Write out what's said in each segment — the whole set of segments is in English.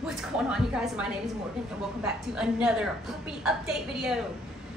What's going on you guys? My name is Morgan and welcome back to another puppy update video.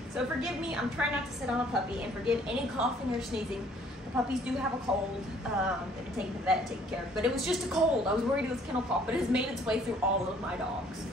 So forgive me, I'm trying not to sit on a puppy and forgive any coughing or sneezing. The puppies do have a cold. Um, they've been taken to the vet taken care of. But it was just a cold. I was worried it was kennel cough, but it has made its way through all of my dogs.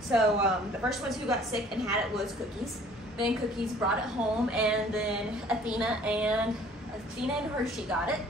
So um, the first ones who got sick and had it was Cookies. Then Cookies brought it home and then Athena and Athena and Hershey got it.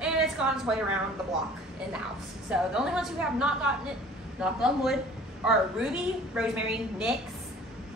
And it's gone its way around the block in the house. So the only ones who have not gotten it, knock on wood, are Ruby, Rosemary, Nyx,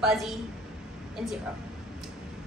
Fuzzy, and Zero.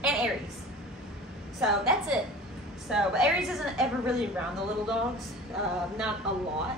And Ares. So that's it. So, but Ares isn't ever really around the little dogs, uh, not a lot.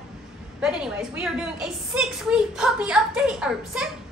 But anyways, we are doing a six-week puppy update, or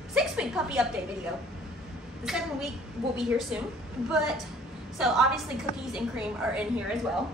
six-week puppy update video. The second week will be here soon, but, so obviously Cookies and Cream are in here as well,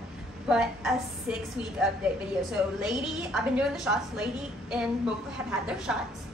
but a six-week update video. So Lady, I've been doing the shots, Lady and Mocha have had their shots,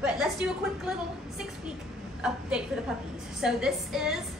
but let's do a quick little six-week update for the puppies. So this is,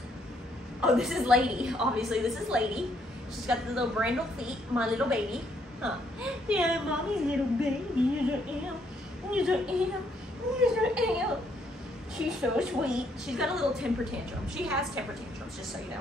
oh, this is Lady, obviously this is Lady. She's got the little brindle feet, my little baby. Huh. Yeah, mommy's little baby. Yes, I am. Yes, I am. Yes, I am. She's so sweet. She's got a little temper tantrum. She has temper tantrums, just so you know.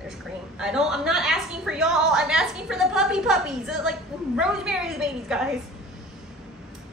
There's cream. I don't, I'm not asking for y'all. I'm asking for the puppy puppies. It's like Rosemary's babies, guys.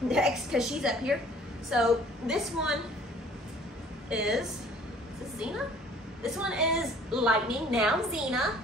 Next, because she's up here. So this one is, is this Xena? This one is Lightning, now Xena.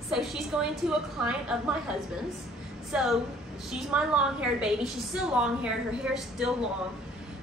So she's going to a client of my husband's. So she's my long-haired baby. She's still long-haired. Her hair's still long,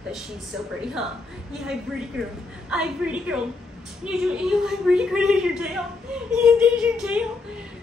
but she's so pretty, huh? Yeah, pretty girl. I'm pretty girl. You, you, you like pretty girl. There's your tail. There's your tail.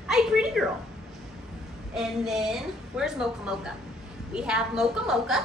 I'm pretty girl. And then, where's Mocha Mocha? We have Mocha Mocha.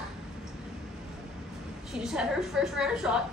She just had her first round of shot.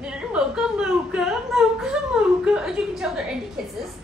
Mocha Mocha, Mocha Mocha. As you can tell, they're into kisses.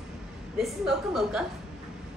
This is Mocha Mocha.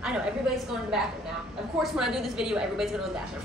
I know, everybody's going to the bathroom now. Of course, when I do this video, everybody's going to the bathroom.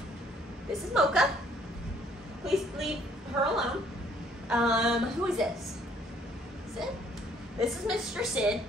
This is Mocha. Please leave her alone. Um, who is this? Sid? This is Mr. Sid.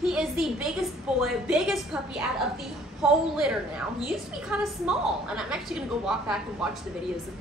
He is the biggest boy, biggest puppy out of the whole litter now. He used to be kind of small, and I'm actually going to go walk back and watch the videos of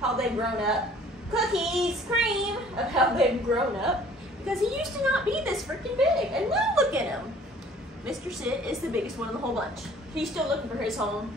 how they've grown up. Cookies, cream, of how they've grown up. Because he used to not be this freaking big. And now look at him. Mr. Sid is the biggest one in the whole bunch. He's still looking for his home.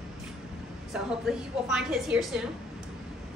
So hopefully he will find his here soon.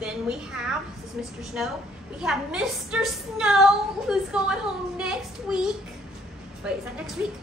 Then we have, this is Mr. Snow. We have Mr. Snow, who's going home next week. Wait, is that next week?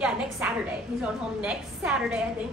Yeah, next Saturday. He's going home next Saturday, I think.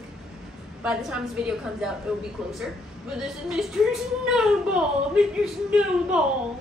By the time this video comes out, it will be closer. But this is Mr. Snowball, Mr. Snowball.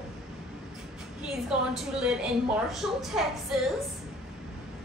He's going to live in Marshall, Texas.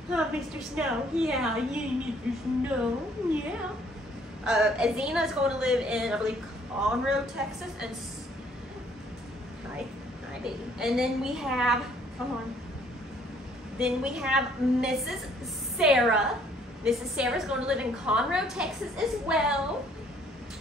Huh, Mr. Snow? Yeah, yeah, Mr. Snow. Yeah. Uh, Azina is going to live in, I believe, Conroe, Texas. And hi, hi, baby. And then we have, come on. Then we have Mrs. Sarah. Mrs. Sarah is going to live in Conroe, Texas as well.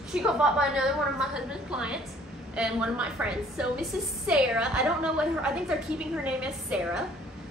She got bought by another one of my husband's clients and one of my friends. So Mrs. Sarah, I don't know what her, I think they're keeping her name as Sarah.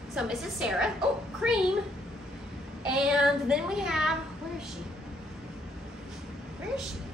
So Mrs. Sarah, oh, cream. And then we have, where is she? Where is she?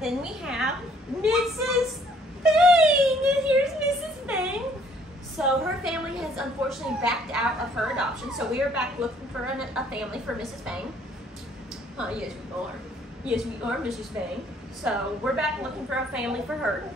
Then we have Mrs. Bang. Here's Mrs. Fang. So her family has unfortunately backed out of her adoption. So we are back looking for an, a family for Mrs. Bang. Huh, yes we are. Yes we are, Mrs. Bang. So we're back looking for a family for her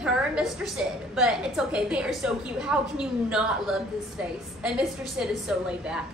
her and Mr. Sid, but it's okay. They are so cute. How can you not love this face? And Mr. Sid is so laid back.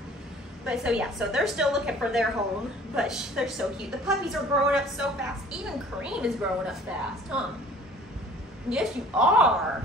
But so yeah, so they're still looking for their home, but they're so cute. The puppies are growing up so fast. Even Cream is growing up fast, huh? Yes, you are.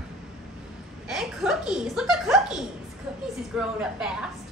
And Cookies, look at Cookies. Cookies is growing up fast.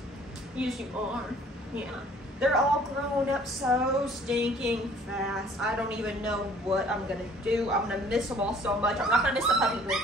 Yes, you are. Yeah. They're all growing up so stinking fast. I don't even know what I'm gonna do. I'm gonna miss them all so much. I'm not gonna miss the puppy.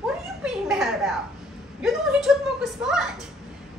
What are you being mad about? You're the one who took Mocha's spot.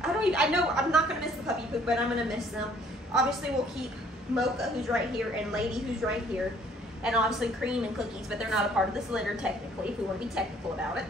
I don't even, I know I'm not gonna miss the puppy poop, but I'm gonna miss them. Obviously we'll keep Mocha, who's right here, and Lady, who's right here, and obviously Cream and Cookies, but they're not a part of this litter technically, if we wanna be technical about it.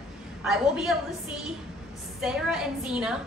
I will be able to see Sarah and Xena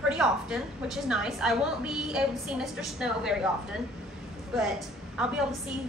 pretty often, which is nice. I won't be able to see Mr. Snow very often, but I'll be able to see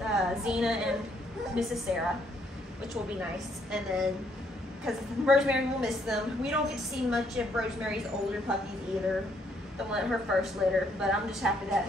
uh, Xena and Mrs. Sarah. which will be nice. And then, because Rosemary will miss them. We don't get to see much of Rosemary's older puppies either, the one her first litter. But I'm just happy that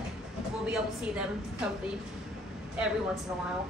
we'll be able to see them hopefully every once in a while.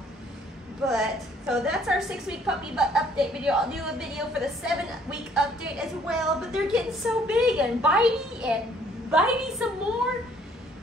But, so that's our six week puppy butt update video. I'll do a video for the seven week update as well, but they're getting so big and bitey and bitey some more.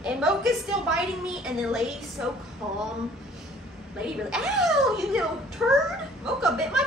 And Mocha's still biting me, and then Lady's so calm. Lady really, ow, you little turd. Mocha bit my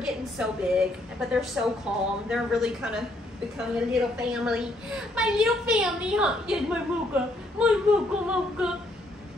they're getting so big, but they're so calm. They're really kind of becoming a little family. My little family, huh? Yes, my Mocha. My Mocha, Mocha.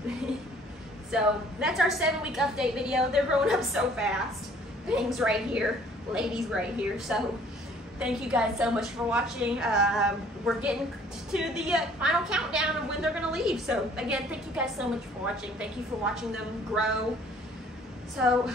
so that's our seven week update video. They're growing up so fast. Things right here. ladies right here. So thank you guys so much for watching. Um, we're getting to the uh, final countdown of when they're going to leave. So again, thank you guys so much for watching. Thank you for watching them grow. So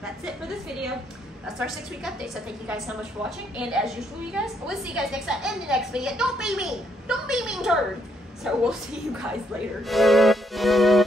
that's it for this video. That's our six week update. So thank you guys so much for watching. And as usual, you guys, we'll see you guys next time in the next video. Don't be mean. Don't be mean turd. So we'll see you guys later.